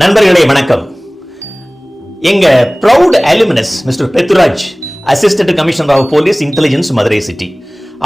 நண்பர்களே வணக்கம். எங்க proud alumnus mister Pethuraj assistant commissioner of police intelligence Madurai city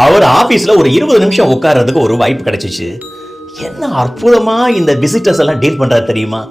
அவர் ஆஃபீஸில் ஒரு இருபது நிமிஷம் உட்கார்றதுக்கு ஒரு வாய்ப்பு கிடைச்சிச்சு. என்ன அற்புதமாக இந்த விசிட்டர்ஸ் எல்லாம் டீல் பண்ணுறாரு தெரியுமா?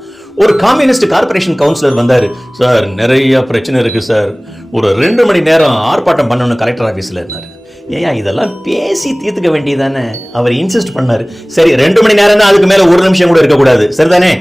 ஒரு கம்யூனிஸ்ட் கார்ப்பரேஷன் கவுன்சிலர் வந்தார். சார் நிறைய பிரச்சனை இருக்குது சார். ஒரு ரெண்டு மணி நேரம் ஆர்ப்பாட்டம் பண்ணணும் கலெக்டர் ஆஃபீஸில் இருந்தார். ஏயா இதெல்லாம் பேசி தீர்த்துக்க வேண்டியதானே? அவர் இன்சிஸ்ட் பண்ணார். சரி ரெண்டு மணி நேரம் தான் அதுக்கு மேலே ஒரு நிமிஷம் கூட இருக்கக்கூடாது. சரிதானே?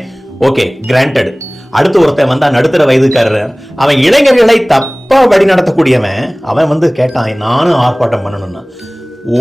ஓகே கிராண்டட் அடுத்து ஒருத்தன் வந்தா நடுத்தர வயதுக்காரர். அவன் இளைஞர்களை தப்பா வழி நடத்தக்கூடியவன் அவன் வந்து கேட்டான் நானும் ஆர்ப்பாட்டம் பண்ணணும்னா.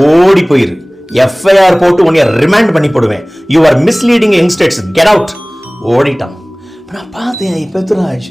ஓடி போயிரு. எஃப்ஐஆர் போட்டு உன்னைய ரிமாண்ட் பண்ணி போடுவேன். You are misleading youngsters get out ஓடிட்டான். நான் பார்த்தேன் Pethraj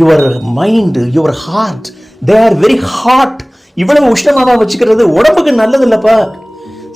your mind your heart they are very hot இவ்வளவு உஷ்ணமாவா வச்சுக்கிறது. உடம்புக்கு நல்லது இல்லப்பா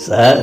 சார்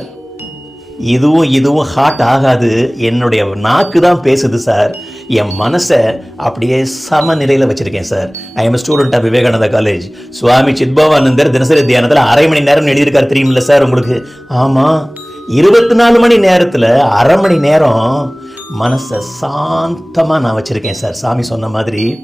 இதுவும் இதுவும் ஹாட் ஆகாது. என்னுடைய நாக்கு தான் பேசுது சார் என் மனசை அப்படியே சமநிலையில் வச்சுருக்கேன் sir I am student of Vivekananda college Swami Chidbhavanandar தினசரி தியானத்தில் அரை மணி நேரம் எழுதியிருக்கார் தெரியுமில்ல சார் உங்களுக்கு? ஆமாம் இருபத்தி நாலு மணி நேரத்தில் அரை மணி நேரம் மனசை சாந்தமாக நான் வச்சுருக்கேன் சார் சாமி சொன்ன மாதிரி.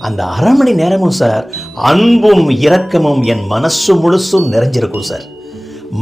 அந்த அரை மணி நேரமும் சார் அன்பும் இரக்கமும் என் மனசு முழுசும் நிறைஞ்சிருக்கும் சார்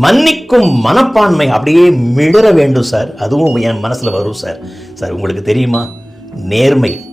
மன்னிக்கும் மனப்பான்மை அப்படியே மிளற வேண்டும் சார். அதுவும் என் மனசில் வரும் சார். சார் உங்களுக்கு தெரியுமா? நேர்மை.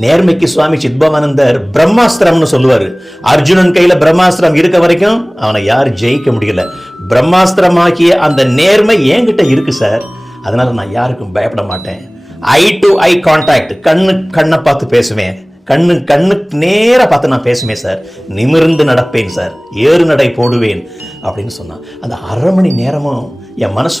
நேர்மைக்கு சுவாமி சித்பவானந்தர் பிரம்மாஸ்திரம்னு சொல்லுவார். அர்ஜுனன் கையில் பிரம்மாஸ்திரம் இருக்க வரைக்கும் அவனை யார் ஜெயிக்க முடியல. பிரம்மாஸ்திரமாகிய அந்த நேர்மை என்கிட்ட இருக்கு சார். அதனால நான் யாருக்கும் பயப்பட மாட்டேன். ஐ டு ஐ கான்டாக்ட் கண்ணு கண்ணை பார்த்து பேசுவேன். கண்ணு கண்ணுக்கு நேராக பார்த்து நான் பேசுவேன் சார். நிமிர்ந்து நடப்பேன் சார். ஏறு நடை போடுவேன் அப்படின்னு சொன்னான். அந்த அரை மணி நேரமும் என் மனசு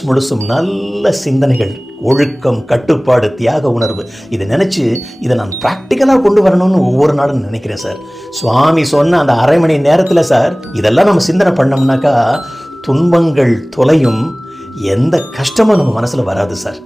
முழுசும் நல்ல சிந்தனைகள் ஒழுக்கம் கட்டுப்பாடு தியாக உணர்வு இதை நினச்சி இதை நான் ப்ராக்டிக்கலாக கொண்டு வரணும்னு ஒவ்வொரு நாளும் நினைக்கிறேன் சார். சுவாமி சொன்ன அந்த அரை மணி நேரத்தில் சார் இதெல்லாம் நம்ம சிந்தனை பண்ணோம்னாக்கா துன்பங்கள் தொலையும் எந்த கஷ்டமும் நம்ம மனசில் வராது சார்.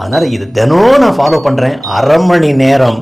அதனால் இது தினம் நான் ஃபாலோ பண்ணுறேன் அரை மணி நேரம்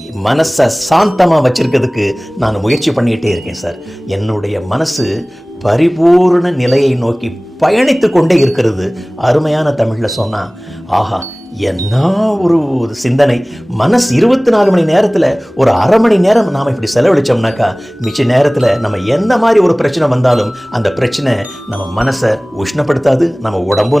மனசை சாந்தமாக வச்சிருக்கிறதுக்கு நான் முயற்சி பண்ணிகிட்டே இருக்கேன் சார். என்னுடைய மனசு பரிபூர்ண நிலையை நோக்கி பயணித்து கொண்டே இருக்கிறது. அருமையான தமிழில் சொன்னால் ஆஹா என்ன ஒரு ஒரு சிந்தனை. மனசு இருபத்தி நாலு மணி நேரத்தில் ஒரு அரை மணி நேரம் நாம் இப்படி செலவழிச்சோம்னாக்கா மிச்ச நேரத்தில் நம்ம எந்த மாதிரி ஒரு பிரச்சனை வந்தாலும் அந்த பிரச்சனை நம்ம மனசை உஷ்ணப்படுத்தாது நம்ம உடம்பும்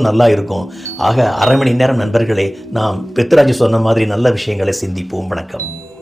நல்லா இருக்கும். ஆக அரை மணி நேரம் நண்பர்களே நாம் பித்ராஜ் சொன்ன மாதிரி நல்ல விஷயங்களை சிந்திப்போம். வணக்கம்.